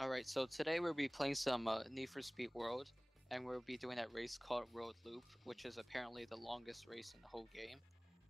Alright, so today we'll be playing some uh, Need for Speed World, and we'll be doing that race called Road Loop, which is apparently the longest race in the whole game.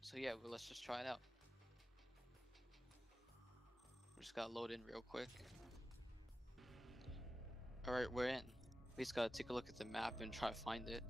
So yeah, well, let's just try it out. We just gotta load in real quick. Alright, we're in. We just gotta take a look at the map and try to find it.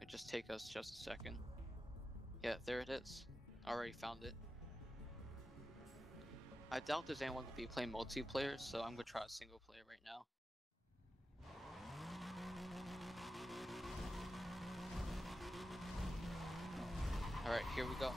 It'll just take us just a second. Yeah, there it is. Already found it. I doubt there's anyone gonna be playing multiplayer, so I'm gonna try a single player right now. Alright, here we go.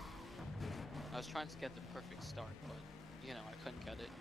I was trying to get the perfect start, but, you know, I couldn't get it.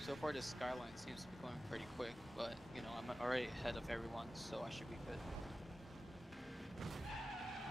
So far, this skyline seems to be going pretty quick, but, you know, I'm already ahead of everyone, so I should be good.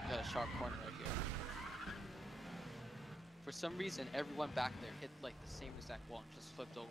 Got a sharp corner right here. For some reason, everyone back there hit, like, the same exact wall and just flipped over.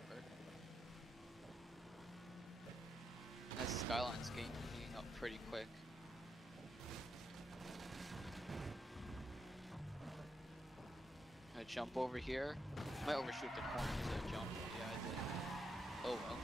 This skyline's getting up pretty quick. I jump over here. Might overshoot the corner because I jump. Yeah, I did. Oh well.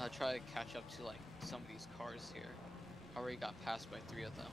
I'll try to catch up to like some of these cars here. I already got passed by three of them.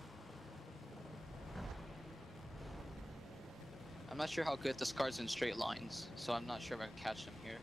I'm not sure how good this car's in straight lines, so I'm not sure if I can catch them here.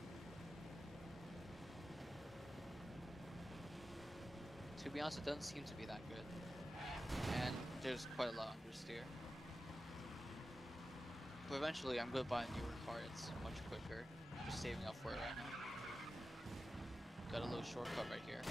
To be honest, it doesn't seem to be that good. And there's quite a lot understeer. But eventually I'm gonna buy a newer car, it's much quicker. I'm just saving up for it right now. Got a little shortcut right here.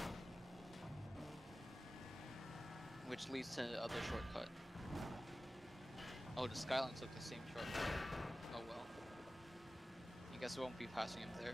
Which leads to the other shortcut. Oh, the Skyline took the same shortcut. Oh well. I guess I won't be passing him there.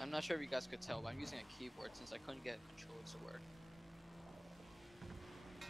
I'm not sure if you guys could tell, but I'm using a keyboard since I couldn't get controls to work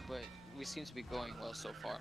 but we seem to be going well so far.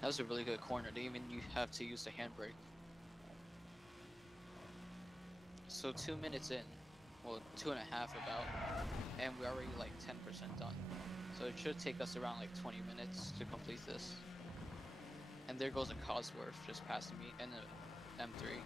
That was a really good corner. They even you have to use the handbrake. So two minutes in, well two and a half about, and we're already like 10% done. So it should take us around like 20 minutes to complete this. And there goes a Cosworth just passing me and a M3.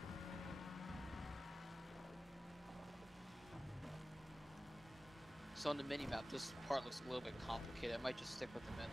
So on the mini-map, this part looks a little bit complicated. I might just stick with the middle.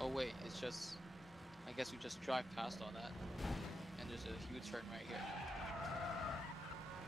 Oh wait, it's just... I guess we just drive past all that. And there's a U-turn right here.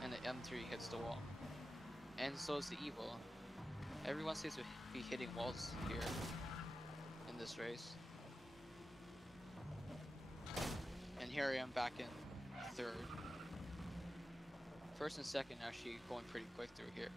And the M3 hits the wall. And so is the Evo. Everyone seems to be hitting walls here in this race. And here I am back in third. First and second actually going pretty quick through here.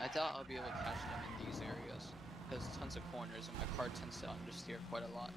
I doubt I'll be able to catch them in these areas. There's tons of corners and my car tends to understeer quite a lot.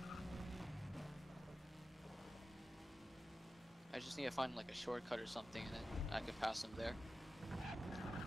I just need to find like a shortcut or something and then I can pass them there.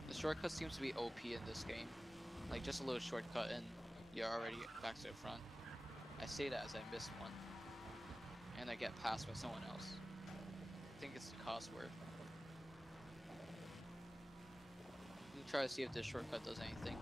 The shortcut seems to be OP in this game. Like just a little shortcut and you're already back to the front. I say that as I missed one. And I get passed by someone else. I think it's the Cosworth. try to see if this shortcut does anything.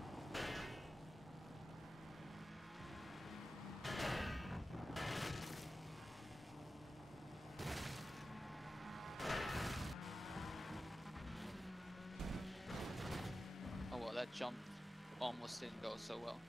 Jump almost didn't go so well.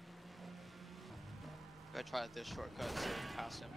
I tried this shortcut so pass him.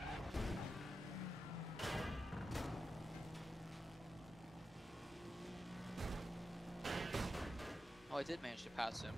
Oh, I did manage to pass him.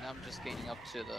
Now I'm just gaining up to the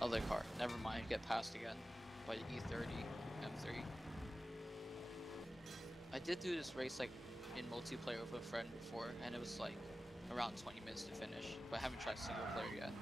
other car. Never mind, get passed again by the E30 M3. I did do this race like in multiplayer with a friend before, and it was like around 20 minutes to finish, but I haven't tried single player yet.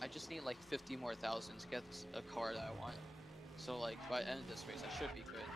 I just need like 50 more thousand to get a car that I want. So like by the end of this race I should be good.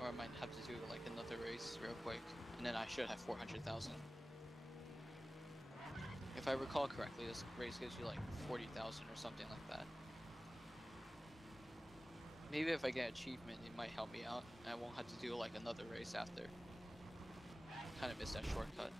Or I might have to do like another race real quick, and then I should have 400,000. If I recall correctly, this race gives you like 40,000 or something like that. Maybe if I get achievement, it might help me out. And I won't have to do like another race after. Kind of missed that shortcut.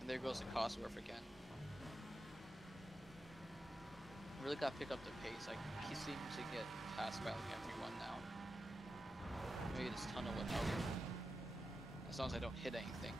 And there goes the Cosworth again. Really got to pick up the pace. Like he seems to get past by like everyone now. Maybe this tunnel would help. As long as I don't hit anything.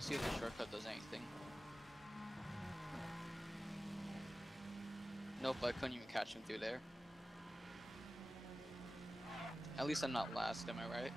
Let's see if the shortcut does anything. Nope, I couldn't even catch him through there. At least I'm not last, am I right?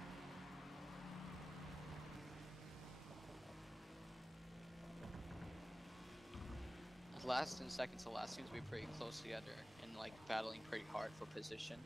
Last and second to last seems to be pretty close together and like battling pretty hard for position.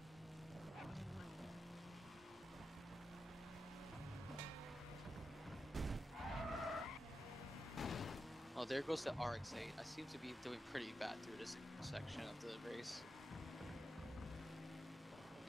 There goes the RX-8. I seem to be doing pretty bad through this section of the race.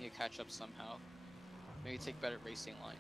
Need to catch up somehow. Maybe take better racing lines.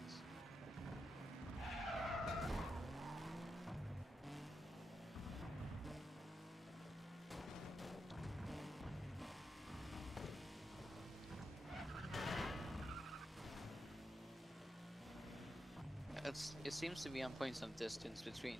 It's, it seems to be on putting some distance between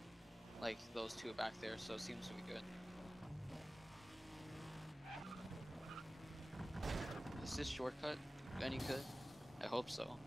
like those two back there, so it seems to be good. Is this shortcut any good? I hope so.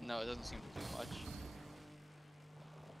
No, it doesn't seem to do much.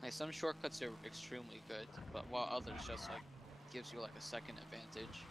Like some shortcuts are extremely good, but while others just like gives you like a second advantage.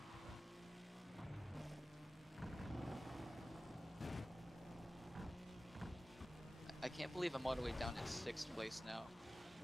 I can't believe I'm all the way down in sixth place now.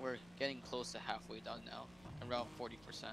We're getting close to halfway done now, around 40%.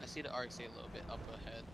I see the RX-8 a little bit up ahead.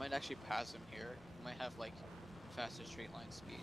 Might actually pass him here. Might have like faster straight line speed.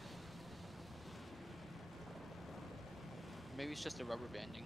Maybe it's just a rubber banding.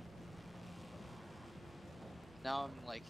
Now I'm like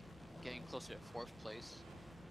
getting closer to fourth place.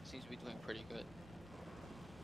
Seems to be doing pretty good.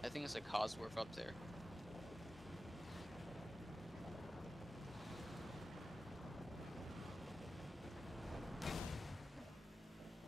I think it's a Cosworth up there.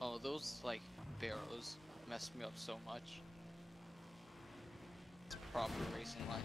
Oh, those like barrows messed me up so much. Proper racing line.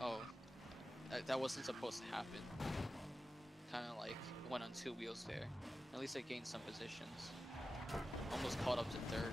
Oh, that, that wasn't supposed to happen. Kind of like went on two wheels there. At least I gained some positions. Almost caught up to third.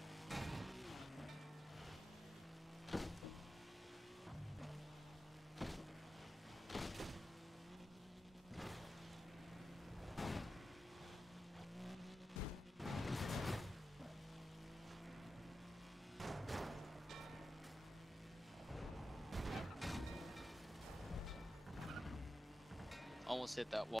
Almost hit that wall.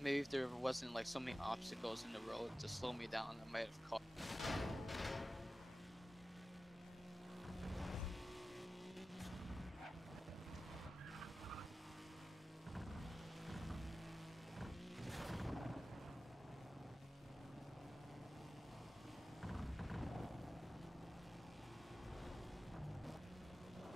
Maybe if there wasn't like so many obstacles in the road to slow me down, I might have caught.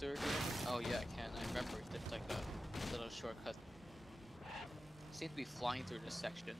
Here? Oh yeah, I can. I remember there's like a little shortcut. Seem to be flying through this section.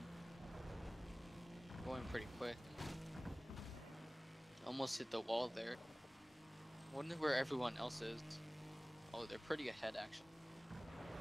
Going pretty quick. Almost hit the wall there. Wonder where everyone else is. Oh, they're pretty ahead actually.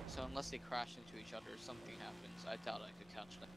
So unless they crash into each other or something happens, I doubt I could catch them.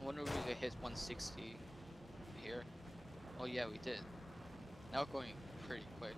I wonder if we could hit 160 here. Oh yeah, we did. Now we're going pretty quick.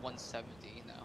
170 now.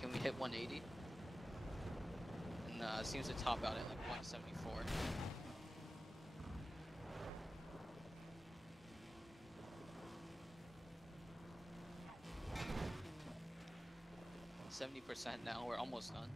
Can we hit 180? Nah, it seems to top out at like 174. Seventy percent now. We're almost done.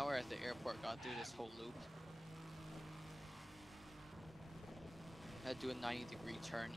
Now we're at the airport. Got through this whole loop. Had to do a 90 degree turn.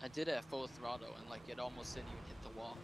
I did it at full throttle and like it almost didn't even hit the wall.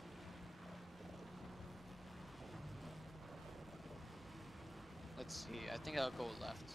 Let's see, I think I'll go left.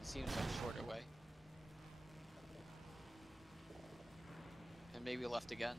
It seems like a shorter way. And maybe left again.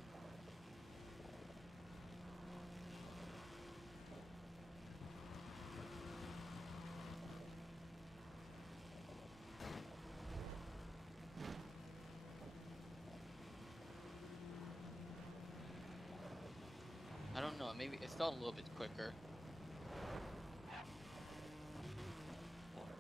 Maybe it felt a little bit quicker.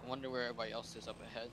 I wonder where everybody else is up ahead.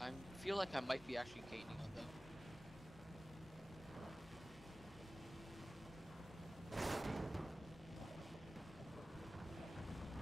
I feel like I might be actually gaining on them.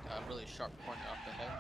Got a really sharp corner up ahead.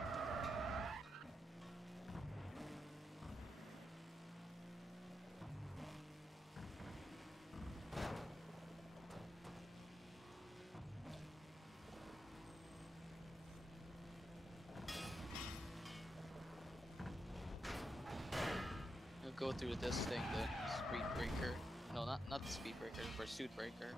We'll go through this thing, the speed breaker. No, not not the speed breaker, the pursuit breaker.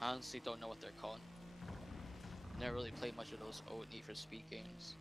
I honestly don't know what they're called. Never really played much of those old Need for Speed games.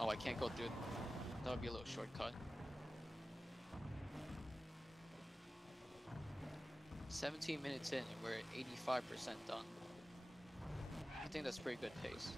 Oh, I can't go through. That would be a little shortcut. 17 minutes in and we're at 85% done. I think that's pretty good pace.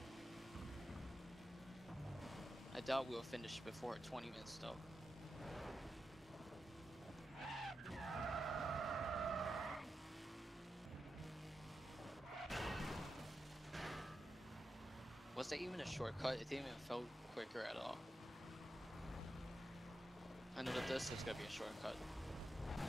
I doubt we'll finish before 20 minutes though. Was that even a shortcut? It didn't even feel quicker at all. I know that this is gonna be a shortcut.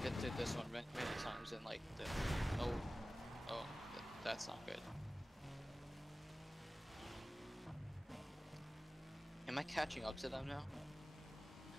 Get did this one many, many times and like the oh oh that's not good. Am I catching up to them now?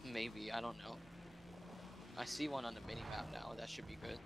Maybe, I don't know. I see one on the mini map now, that should be good.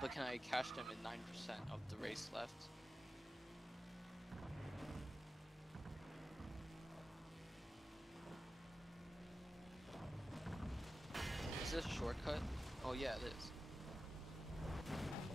But can I catch them in 9% of the race left? Is this a shortcut? Oh yeah, it is.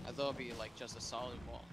I thought it'd be like just a solid wall.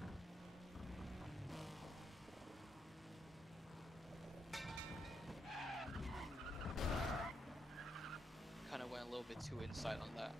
Too inside on that.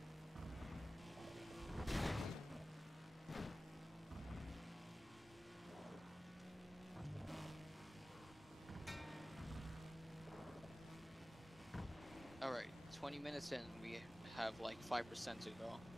Alright, 20 minutes in, we have like 5% to go.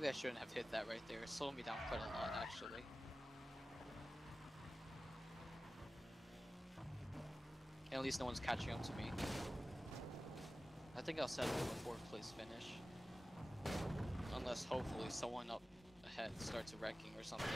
Maybe I shouldn't have hit that right there. It slowed me down quite a lot, actually. And at least no one's catching up to me. I think I'll settle with a fourth place finish. Unless hopefully someone up ahead starts wrecking or something.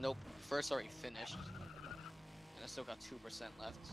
Nope, first already finished. And I still got 2% left.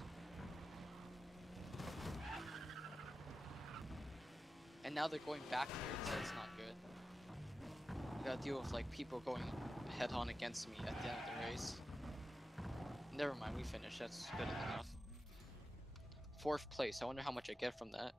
And now they're going backwards, that's not good. I gotta deal with like people going head on against me at the end of the race. Never mind, we finished, that's good enough. Fourth place, I wonder how much I get from that.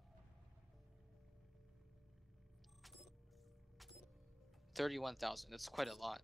31,000, that's quite a lot.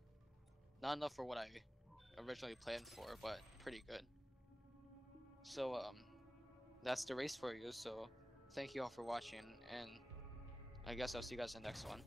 Not enough for what I originally planned for, but pretty good. So, um, that's the race for you, so thank you all for watching, and I guess I'll see you guys in the next one.